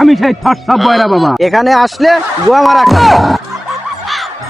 আমি সেই থটসব বয়রা বাবা। এখানে আসলে গোয়া মারা খাবে।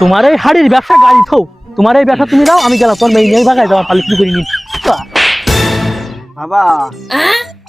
তোমার এই হাড়ির ব্যবসা গাড়ি থো। তোমার এই ব্যবসা তুমি দাও আমি গেলাম তোর মেয়ে নিয়ে ভাগাই যাওয়া পালি কি করে নিন বাবা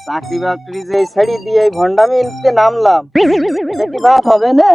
চাকরি বাকরি যে ছেড়ে দিয়ে এই ভন্ডামিতে নামলাম কি বাপ হবে না?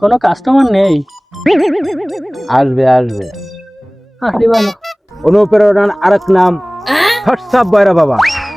কোনো কাস্টমার নেই। আসবে আসবে। হাড়ি ভালো অনুপ্রেরণার আরেক নাম থটসব বয়রা বাবা।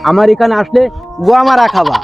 আমার এখানে আসলে গোয়া মারা খাবা।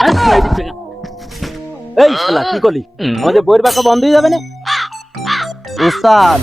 এই শালা কি করলি? আমাদের বইয়ের বাসা বন্ধ হয়ে যাবে না? উস্তাদ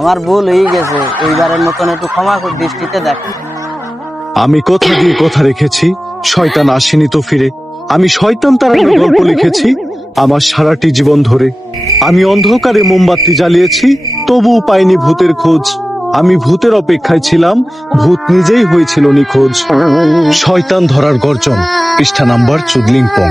আমার ভুল হয়ে গেছে। এইবারের মতন একটু ক্ষমা করে দৃষ্টিতে দেখ। আমি কথা দিয়ে কথা রেখেছি? শয়তান আসেনি তো ফিরে। আমি শয়তান তার গল্প লিখেছি আমার সারাটি জীবন ধরে। আমি অন্ধকারে মোমবাতি জ্বালিয়েছি তবুও পাইনি ভূতের খোঁজ। আমি ভূতের অপেক্ষায় ছিলাম ভূত নিজেই হয়েছিল নিখোঁজ। শয়তান ধরার গর্জন পৃষ্ঠা নাম্বার চুদলিং পং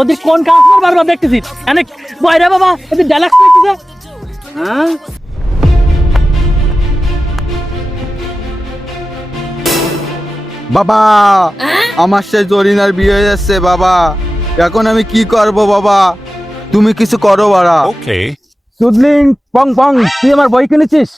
ওদের কোন কাস্টমার বারবার দেখতেছি? অনেক বয়রা বাবা ওদের দেখতেছে হ্যাঁ? বাবা আমার সেই জরিনার বিয়ে হয়ে যাচ্ছে বাবা। এখন আমি কি করব বাবা? তুমি কিছু করো বাড়া। সুদলিং পং পং তুই আমার বই কিনেছিস?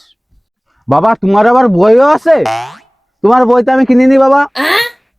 বাবা তোমার আবার বইও আছে। তোমার বইটা আমি কিনে নি বাবা।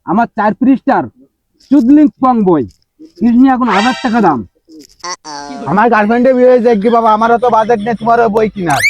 আমার চার পৃষ্ঠার সুদলিং পং বই। কিসনি এখন হাজার টাকা দাম। আমার গার্লফ্রেন্ডে বিয়ে হয়ে যাক বাবা আমারও তো বাজেট নেই তোমার বই কিনার।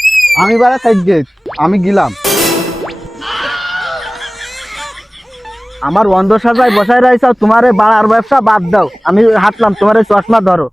আমি বাড়া থাকবে আমি গেলাম। আমার অন্ধ সাজায় বসায় রাইছ তোমার বাড়ার ব্যবসা বাদ দাও। আমি হাঁটলাম তোমার এই চশমা ধরো।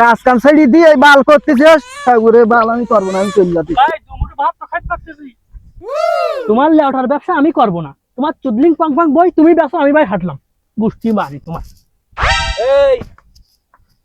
কাজ কাম ছেড়ে দিয়ে বাল করতেছিস? ঠাকুরে বাল আমি করব না আমি চলে তোমার লেওটার ব্যবসা আমি করব না। তোমার চুদলিং পাং পাং বই তুমি ব্যবসা আমি ভাই হাঁটলাম। গুষ্টি মারি তোমার। এই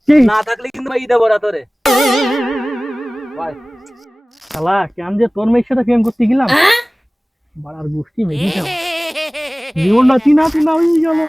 কি? না থাকলে কিন্তু ভাই দেবো না তোরে। শালা কেন যে তোর মেয়ের সাথে প্রেম করতে গেলাম? বাড়ার গোষ্ঠী মেঘে চিনা চিনা হয়ে গেল।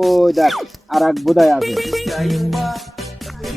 ওই দেখ আর এক বোধায় আছে।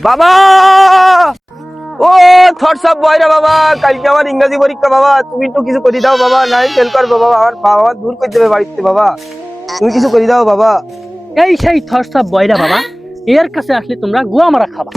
বাবা! ও থট সব বয়রা বাবা কালকে আমার ইংরেজি পরীক্ষা বাবা। তুমি একটু কিছু করে দাও বাবা নাই ফেল করব বাবা। আমার বাবা দূর করে দেবে বাড়িতে বাবা। তুমি কিছু করে দাও বাবা। এই সেই থরসা বয়রা বাবা এর কাছে আসলে তোমরা গুয়া মারা খাবা।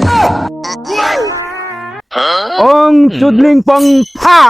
ওং চুদলিং পং ফা।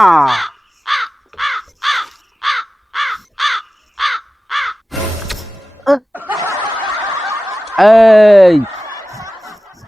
এই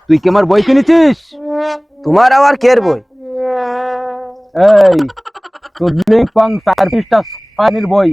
তুই কি আমার বই কিনেছিস? তোমার আবার কের বই? এই চুদলিং পং চার পৃষ্ঠা পানির বই।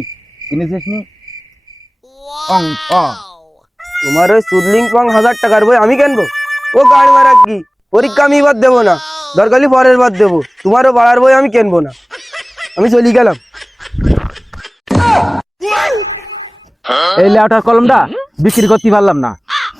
কিনেছিস নি? পং প তোমার ওই সুদলিং পং হাজার টাকার বই আমি কেনবো? ও গাড়ি মারা কি? পরীক্ষা আমি এবার দেবো না। দরকারি পরের বার দেবো। তোমারও বাড়ার বই আমি কেনবো না। আমি চলে গেলাম। এই লেওটার কলমটা বিক্রি করতে পারলাম না।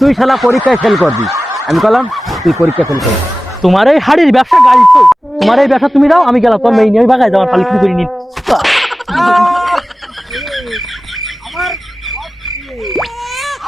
তুই শালা পরীক্ষায় ফেল করবি। আমি কলম তুই পরীক্ষা ফেল করবি। তোমার এই হাড়ির ব্যবসা গাড়ি তো। তোমার এই ব্যবসা তুমি দাও আমি গেলাম। তোর মেয়ে নিয়ে ভাগাই যাওয়ার পালি কি করে নিন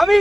আমি